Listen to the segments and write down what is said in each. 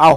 เอา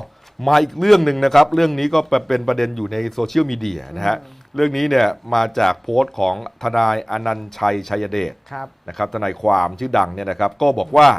มาอีกเรื่องหนึ่งนะครับ เรื่องนี้ก็เป็นประเด็นอยู่ในโซเชียลมีเดียนะฮะอืมเรื่องนี้เนี่ยมาจากโพสต์ของทนายอนันต์ชัยชัยเดชครับนะครับทนายความชื่อดังเนี่ยนะครับก็บอกว่า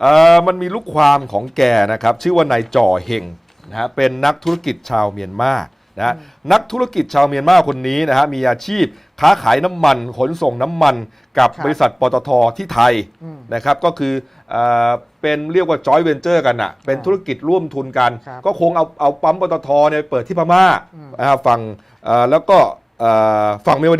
เอ่อมันมีลูกความของแกนะครับ ชื่อว่านายจ่อเฮงนะฮะเป็นนักธุรกิจชาวเมียนมา นะฮะนักธุรกิจชาวเมียนมาคนนี้นะฮะมีอาชีพค้าขายน้ำมันขนส่งน้ำมันกับครับบริษัทปตทที่ไทยอืมนะครับก็คือเออเป็นเรียกว่าจอยเวนเจอร์กันอะเป็นธุรกิจร่วมทุนกันครับก็คงเอาเอาปั๊มปตทเนี่ยเปิดที่พม่าอืมอ่าฝั่งเอ่อแล้วก็เอ่อฝั่งเมว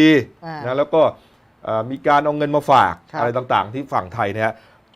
ดีอ่านนะแล้วก็เอ่อมีการเอาเงินมาฝากครับอะไรต่างๆ ที่ฝั่งไทยเนี่ย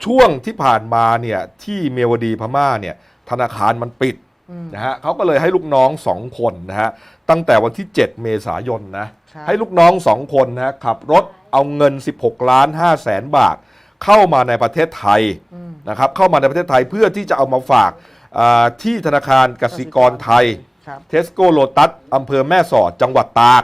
ช่วงที่ผ่านมาเนี่ยที่เมวดีพม่าเนี่ยธนาคารมันปิดอืม นะฮะเขาก็เลยให้ลูกน้องสองคนนะฮะตั้งแต่วันที่ 7 เมษายนนะครับให้ลูกน้องสองคนนะฮะขับรถเอาเงิน 16 ล้าน5แสนบาท เข้ามาในประเทศไทยอืมนะครับเข้ามาในประเทศไทยเพื่อที่จะเอามาฝากอ่าที่ธนาคารกสิกรไทยครับเทสโก้โลตัสอำเภอแม่สอดจังหวัดตาก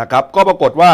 นะครับก็ปรากฏว่า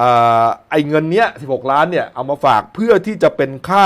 อ่าไอ้เงินเนี้ย 16 ล้านเนี่ยเอามาฝากเพื่อที่จะเป็นค่า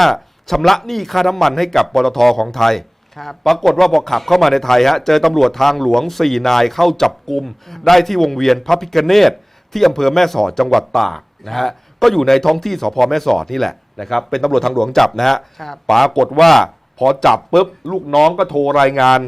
ชำระหนี้ค่าน้ำมันให้กับปตทของไทย ครับปรากฏว่าพอขับเข้ามาในไทยฮะเจอตำรวจทางหลวง 4 นายเข้าจับกลุ่มได้ที่วงเวียนพระพิคเนตที่อำเภอแม่สอดจังหวัดตากนะฮะก็อยู่ในท้องที่สพแม่สอดนี่แหละนะครับเป็นตำรวจทางหลวงจับนะฮะครับ ปรากฏว่าพอจับปุ๊บลูกน้องก็โทรรายงาน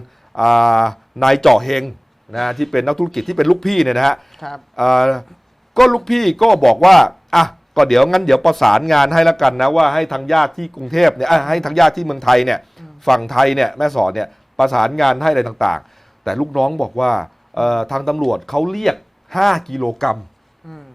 อ่านายจ่อเฮงนะที่เป็นนักธุรกิจที่เป็นลูกพี่เนี่ยนะฮะ ครับ อ่าก็ลูกพี่ก็บอกว่าอะก็เดี๋ยวงั้นเดี๋ยวประสานงานให้ละกันนะว่าให้ทางญาติที่กรุงเทพเนี่ยอะให้ทางญาติที่เมืองไทยเนี่ย ฝั่งไทยเนี่ยแม่สอดเนี่ยประสานงานให้อะไรต่างๆ แต่ลูกน้องบอกว่าเอ่อทางตำรวจเขาเรียก 5 กิโลกรัมอืม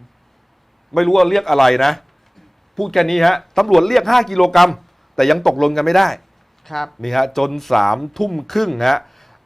ไม่รู้ว่าเรียกอะไรนะ พูดแค่นี้ฮะตำรวจเรียก 5 กิโลกรัมแต่ยังตกลงกันไม่ได้ ครับนี่ฮะจนสามทุ่มครึ่งฮะ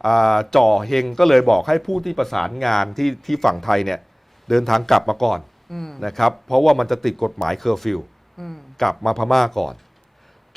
อ่าจ่อเฮงก็เลยบอกให้ผู้ที่ประสานงานที่ที่ฝั่งไทยเนี่ย เดินทางกลับมาก่อนอืมนะครับ เพราะว่ามันจะติดกฎหมายเคอร์ฟิวอืมกลับมาพม่าก่อน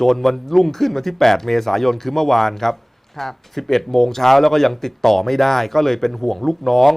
จนวันรุ่งขึ้นวันที่ 8 เมษายนคือเมื่อวานครับ ครับ 11 โมงเช้าแล้วก็ยังติดต่อไม่ได้ ก็เลยเป็นห่วงลูกน้อง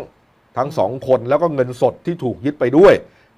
ทั้งสองคนแล้วก็เงินสดที่ถูกยึดไปด้วย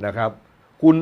นะครับ คุณ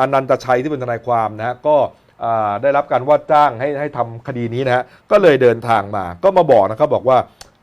อนันตชัยที่เป็นทนายความนะฮะก็อ่าได้รับการว่าจ้างให้ให้ทำคดีนี้นะฮะก็เลยเดินทางมาก็มาบอกนะครับบอกว่า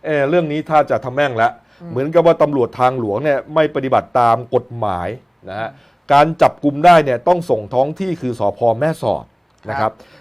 เออเรื่องนี้ถ้าจะทำแม่งแล้วเหมือนกับว่าตำรวจทางหลวงเนี่ยไม่ปฏิบัติตามกฎหมายนะฮะการจับกลุ่มได้เนี่ยต้องส่งท้องที่คือสพแม่สอดนะครับอ่า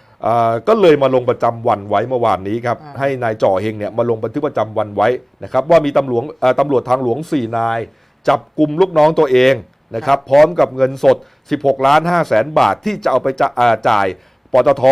ก็เลยมาลงประจำวันไว้เมื่อวานนี้ครับอ่าให้นายจ่อเฮงเนี่ยมาลงบันทึกประจำวันไว้นะครับว่ามีตำรวจเอ่อตำรวจทางหลวง 4 นาย จับกลุ่มลูกน้องตัวเองนะครับพร้อมกับเงินสด 16 ล้าน5แสนบาทที่จะเอาไปจะอ่าจ่ายปตท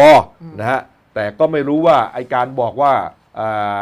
นะฮะแต่ก็ไม่รู้ว่าไอการบอกว่าอา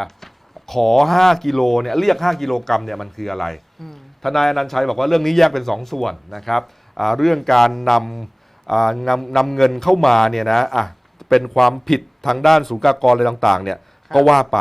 ขอ 5 กิโลเนี่ยเรียก 5 กิโลกรัมเนี่ยมันคืออะไรอืมทนายอนันต์ชัยบอกว่าเรื่องนี้แยกเป็น 2 ส่วนนะครับอ่าเรื่องการนำอ่านำนำเงินเข้ามาเนี่ยนะอะ เป็นความผิดทางด้านสุลกากรอะไรต่างๆเนี่ยครับก็ว่าไป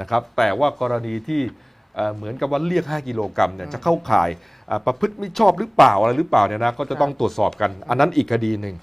นะครับ แต่ว่ากรณีที่เอ่อเหมือนกับว่าเรียก 5 กิโลกรัมเนี่ยจะเข้าข่ายอ่าประพฤติไม่ชอบหรือเปล่าอะไรหรือเปล่าเนี่ยนะก็จะต้องตรวจสอบกัน อันนั้นอีกคดีหนึ่ง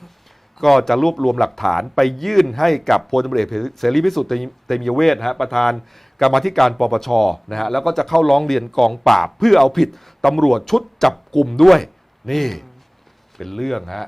ก็จะรวบรวมหลักฐานไปยื่นให้กับพลตำรวจเอกเสรีพิสุทธิ์เตมียเวทนะฮะประธานกรรมาธิการปปชนะฮะแล้วก็จะเข้าร้องเรียนกองปราบเพื่อเอาผิดตำรวจชุดจับกลุ่มด้วย นี่ เป็นเรื่องฮะ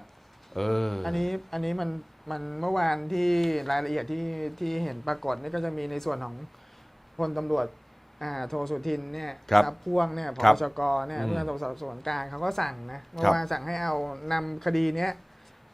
เอออันนี้อันนี้มันมันเมื่อวานที่รายละเอียดที่ที่เห็นปรากฏนี่ก็จะมีในส่วนของพลตำรวจอ่าโทสุทินเนี่ยครับทรัพย์พ่วงเนี่ยพครับชกเนี่ยอืมเพื่อนตำรวจสอบสวนกลางเขาก็สั่งนะเมื่ครัอบวานสั่งให้เอานำคดีเนี้ย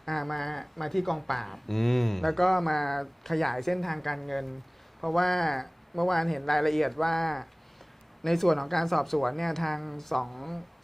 อ่ามามาที่กองปราบ อืม แล้วก็มาขยายเส้นทางการเงิน เพราะว่าเมื่อวานเห็นรายละเอียดว่า ในส่วนของการสอบสวนเนี่ยทางสองอา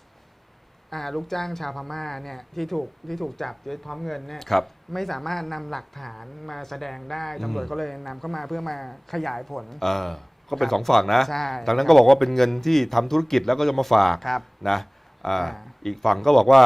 ลูกจ้างชาวพม่าเนี่ยที่ถูกที่ถูกจับยึดพร้อมเงินเนี่ยครับไม่สามารถนำหลักฐานมาแสดงได้อืมตำรวจก็เลยนำเข้ามาเพื่อมาขยายผลเออก็เป็นครับสองฝั่งนะใช่ทางนั้นคก็รับบอกว่าเป็นเงินที่ทำธุรกิจแล้วก็จะมาฝากครับนะอ่าอ่าอีกฝั่งก็บอกว่า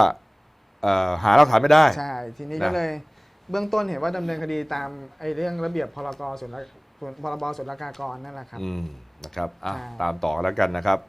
เอ่อหาหลักฐานไม่ได้ใช่ทีนี้นะก็เลยเบื้องต้นเห็นว่าดำเนินคดีตามไอ้เรื่องระเบียบพรกศุลกพรบศุลกากรนั่นแหละครับอืมนะครับอะอ่าตามต่อกันแล้วกันนะครับ